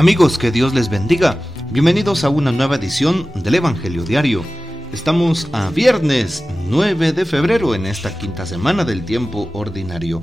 Amigos, que Dios les bendiga. Bienvenidos a una nueva edición del Evangelio Diario. Estamos a viernes 9 de febrero en esta quinta semana del tiempo ordinario.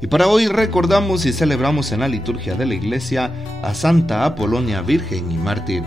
Y para hoy recordamos y celebramos en la liturgia de la iglesia a Santa Apolonia Virgen y Mártir.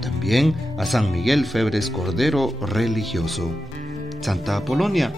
También a San Miguel Febres Cordero Religioso. Santa Apolonia.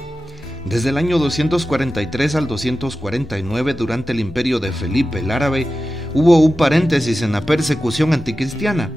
Desde el año 243 al 249 durante el imperio de Felipe el Árabe, hubo un paréntesis en la persecución anticristiana,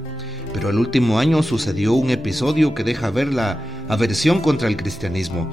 pero el último año sucedió un episodio que deja ver la aversión contra el cristianismo.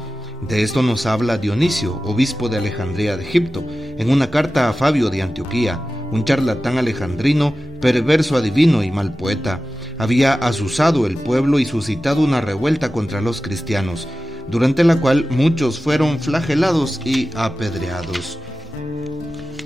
De esto nos habla Dionisio, obispo de Alejandría de Egipto, en una carta a Fabio de Antioquía, un charlatán alejandrino, perverso adivino y mal poeta. Había asusado el pueblo y suscitado una revuelta contra los cristianos, durante la cual muchos fueron flagelados y apedreados.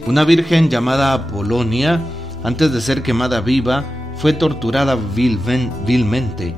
Una virgen llamada Apolonia, antes de ser quemada viva, fue torturada vilmente.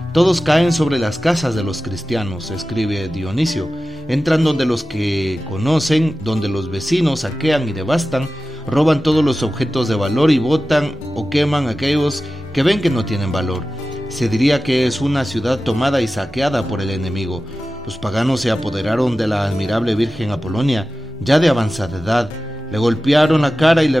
Todos caen sobre las casas de los cristianos, escribe Dionisio. Entran donde los que conocen, donde los vecinos saquean y devastan, roban todos los objetos de valor y botan o queman aquellos que ven que no tienen valor. Se diría que es una ciudad tomada y saqueada por el enemigo. Los paganos se apoderaron de la admirable Virgen Apolonia, ya de avanzada edad, le golpearon la cara y le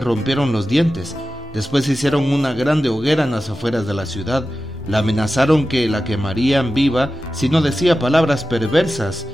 rompieron los dientes. Después hicieron una grande hoguera en las afueras de la ciudad. La amenazaron que la quemarían viva si no decía palabras perversas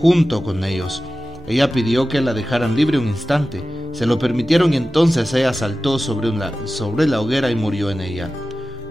junto con ellos. Ella pidió que la dejaran libre un instante. Se lo permitieron y entonces ella saltó sobre, sobre la hoguera y murió en ella.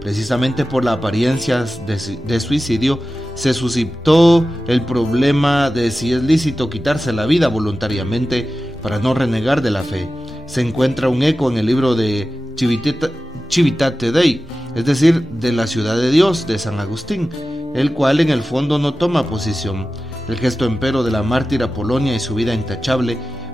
Precisamente por la apariencia de, suicidio se suscitó el problema de si es lícito quitarse la vida voluntariamente para no renegar de la fe. Se encuentra un eco en el libro de Civitate Dei, es decir, de la ciudad de Dios de San Agustín, el cual en el fondo no toma posición. El gesto empero de la mártir Polonia y su vida intachable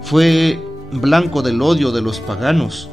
fue blanco del odio de los paganos,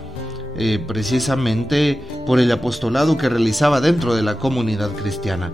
eh, precisamente por el apostolado que realizaba dentro de la comunidad cristiana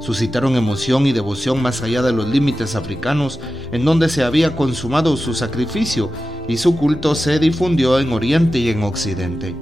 suscitaron emoción y devoción más allá de los límites africanos en donde se había consumado su sacrificio y su culto se difundió en Oriente y en Occidente.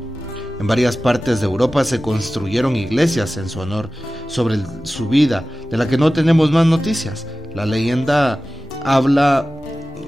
En varias partes de Europa se construyeron iglesias en su honor sobre su vida, de la que no tenemos más noticias. La leyenda habla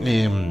em,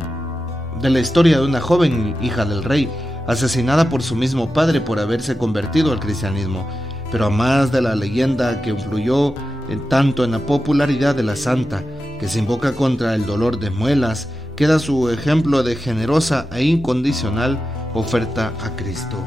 de la historia de una joven hija del rey, asesinada por su mismo padre por haberse convertido al cristianismo, pero a más de la leyenda que influyó tanto en la popularidad de la santa, que se invoca contra el dolor de muelas, queda su ejemplo de generosa e incondicional oferta a Cristo.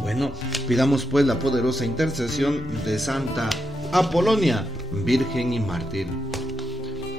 Bueno, pidamos pues la poderosa intercesión de Santa Apolonia, Virgen y Mártir.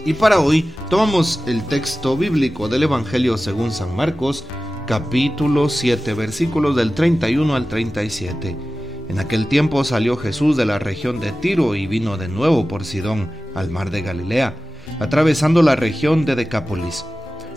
Y para hoy tomamos el texto bíblico del Evangelio según San Marcos, capítulo 7, versículos del 31 al 37 en aquel tiempo salió Jesús de la región de Tiro y vino de nuevo por Sidón al mar de Galilea, atravesando la región de Decápolis.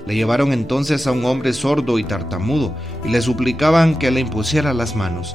Le llevaron entonces a un hombre sordo y tartamudo y le suplicaban que le impusiera las manos.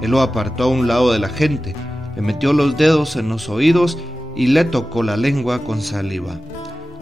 Él lo apartó a un lado de la gente, le metió los dedos en los oídos y le tocó la lengua con saliva.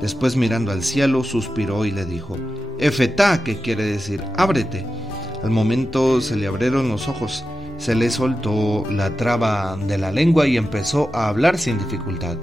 Después mirando al cielo suspiró y le dijo, Efetá, que quiere decir, ábrete. Al momento se le abrieron los ojos se le soltó la traba de la lengua y empezó a hablar sin dificultad.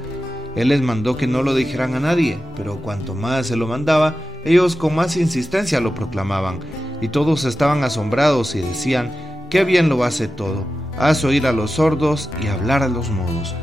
Él les mandó que no lo dijeran a nadie, pero cuanto más se lo mandaba, ellos con más insistencia lo proclamaban, y todos estaban asombrados y decían, qué bien lo hace todo, haz oír a los sordos y hablar a los mudos.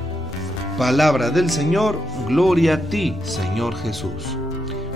Palabra del Señor, gloria a ti, Señor Jesús.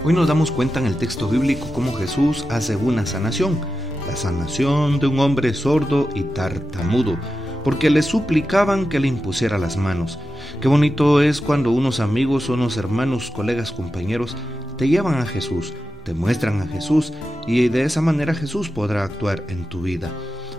Hoy nos damos cuenta en el texto bíblico cómo Jesús hace una sanación la sanación de un hombre sordo y tartamudo, porque le suplicaban que le impusiera las manos. Qué bonito es cuando unos amigos, unos hermanos, colegas, compañeros te llevan a Jesús, te muestran a Jesús y de esa manera Jesús podrá actuar en tu vida.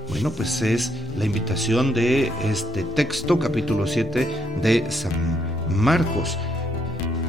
Bueno, pues es la invitación de este texto, capítulo 7 de San Marcos.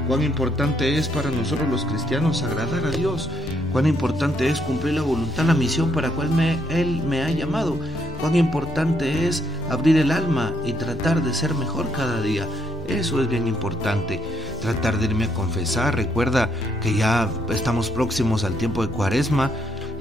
Cuán importante es para nosotros los cristianos agradar a Dios, cuán importante es cumplir la voluntad, la misión para cual Él me ha llamado, cuán importante es abrir el alma y tratar de ser mejor cada día. Eso es bien importante, tratar de irme a confesar. Recuerda que ya estamos próximos al tiempo de cuaresma,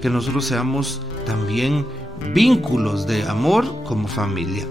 que nosotros seamos también vínculos de amor como familia.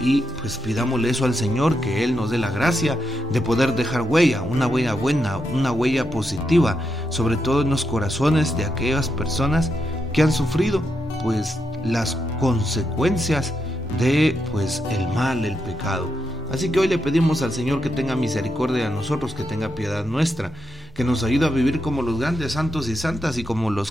Y pues pidámosle eso al Señor, que Él nos dé la gracia de poder dejar huella, una huella buena, una huella positiva, sobre todo en los corazones de aquellas personas que han sufrido pues las consecuencias de pues el mal, el pecado. Así que hoy le pedimos al Señor que tenga misericordia a nosotros, que tenga piedad nuestra, que nos ayude a vivir como los grandes santos y santas y como los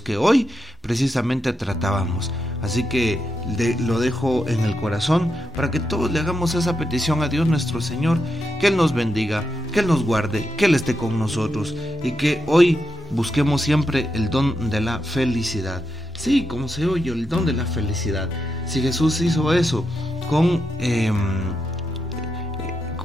que hoy precisamente tratábamos. Así que lo dejo en el corazón para que todos le hagamos esa petición a Dios nuestro Señor, que Él nos bendiga, que Él nos guarde, que Él esté con nosotros y que hoy busquemos siempre el don de la felicidad. Sí, como se oye, el don de la felicidad. Si Jesús hizo eso con... Em,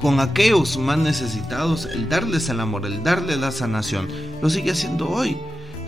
con aquellos más necesitados, el darles el amor, el darles la sanación, lo sigue haciendo hoy.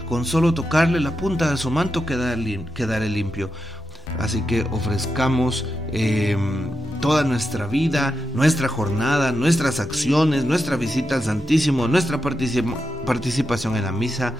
Con solo tocarle la punta de su manto quedaré limpio. Así que ofrezcamos em, toda nuestra vida, nuestra jornada, nuestras acciones, nuestra visita al Santísimo, nuestra participación en la misa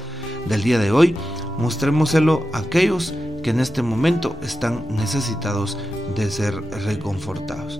del día de hoy. Mostrémoselo a aquellos que en este momento están necesitados de ser reconfortados.